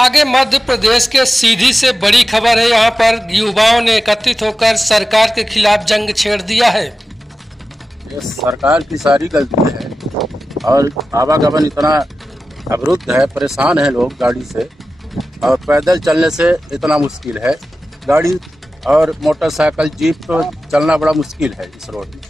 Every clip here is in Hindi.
आगे मध्य प्रदेश के सीधी से बड़ी खबर है, यहाँ पर युवाओं ने एकत्रित होकर सरकार के खिलाफ जंग छेड़ दिया है। ये सरकार की सारी गलती है और आवागमन इतना अवरुद्ध है, परेशान है लोग गाड़ी से और पैदल चलने से इतना मुश्किल है। गाड़ी और मोटरसाइकिल, जीप तो चलना बड़ा मुश्किल है इस रोड में।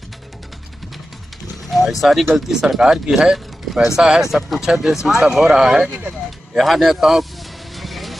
सारी गलती सरकार की है, पैसा है, सब कुछ है, देश में सब हो रहा है। यहाँ नेताओं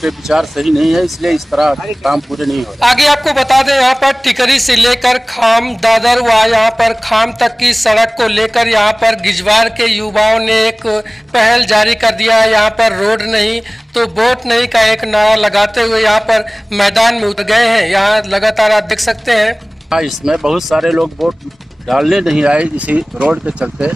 के विचार सही नहीं है इसलिए इस तरह काम पूरे नहीं हो आगे आपको बता दें यहाँ पर टिकरी से लेकर खाम दादर व यहाँ पर खाम तक की सड़क को लेकर यहाँ पर गिजवार के युवाओं ने एक पहल जारी कर दिया है। यहाँ पर रोड नहीं तो वोट नहीं का एक नारा लगाते हुए यहाँ पर मैदान में उतर गए हैं। यहाँ लगातार आप देख सकते हैं। हाँ इसमें बहुत सारे लोग वोट डालने नहीं आए इसी रोड के चलते।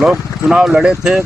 लोग चुनाव लड़े थे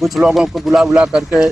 कुछ लोगों को बुला बुला करके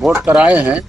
वोट कराए हैं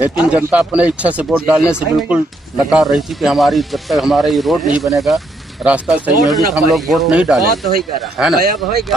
लेकिन जनता अपने इच्छा से वोट डालने से बिल्कुल नकार रही थी कि हमारी जब तक हमारा ये रोड नहीं बनेगा रास्ता सही नहीं होगी हम लोग वोट नहीं डालेंगे। है ना?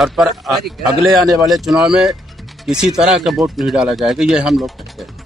और पर अगले आने वाले चुनाव में किसी तरह का वोट नहीं डाला जाएगा ये हम लोग कहते हैं।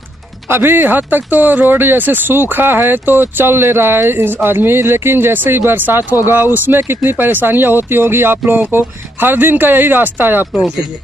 अभी हद तक तो रोड जैसे सूखा है तो चल ले रहा है इस आदमी लेकिन जैसे ही बरसात होगा उसमें कितनी परेशानियाँ होती होगी आप लोगों को? हर दिन का यही रास्ता है आप लोगों के लिए।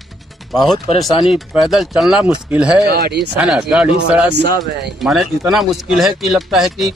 बहुत परेशानी पैदल चलना मुश्किल है है ना? गाड़ी सड़क माने इतना मुश्किल है कि लगता है कि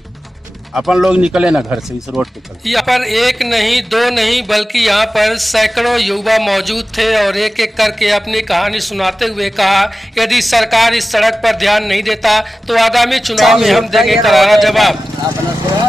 अपन लोग निकले ना घर से इस रोड पे चल। यहाँ पर एक नहीं दो नहीं बल्कि यहाँ पर सैकड़ों युवा मौजूद थे और एक एक करके अपनी कहानी सुनाते हुए कहा यदि सरकार इस सड़क पर ध्यान नहीं देता तो आगामी चुनाव में हम देंगे करारा जवाब।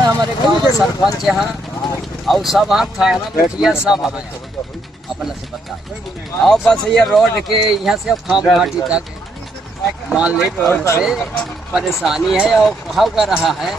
हमारे गाँव सरपंच यहाँ। और सब हाथ था ना सब अपना से बता। और बस ये रोड के यहाँ से खाम घाटी तक। मान ली रोड से। परेशानी है और कहा कर रहा है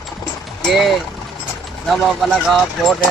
कि सब अपना का रोड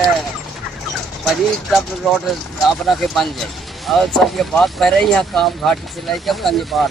बड़ी तब रोड अपना के बन जाए। और सब ये बात कह रही है काम घाटी से लेकर कंज बार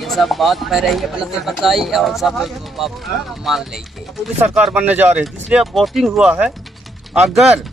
ये सब बात कह रही है, अपना से बताई और सब मान लेंगे सरकार बनने जा रही है, इसलिए वोटिंग हुआ है। अगर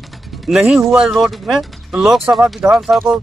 नहीं हुआ रोड में लोकसभा विधानसभा को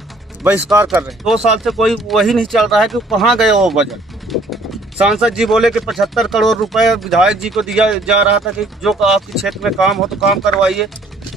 बहिष्कार कर रहे हैं। दो साल से कोई वही नहीं चल रहा है कि कहाँ गए वो बजट? सांसद जी बोले कि पचहत्तर करोड़ रुपए विधायक जी को दिया जा रहा था कि जो आपके क्षेत्र में काम हो तो काम करवाइए।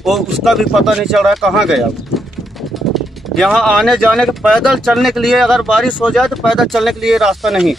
वो उसका भी पता नहीं चल रहा है कहाँ गया। यहाँ आने जाने के पैदल चलने के लिए अगर बारिश हो जाए तो पैदल चलने के लिए रास्ता नहीं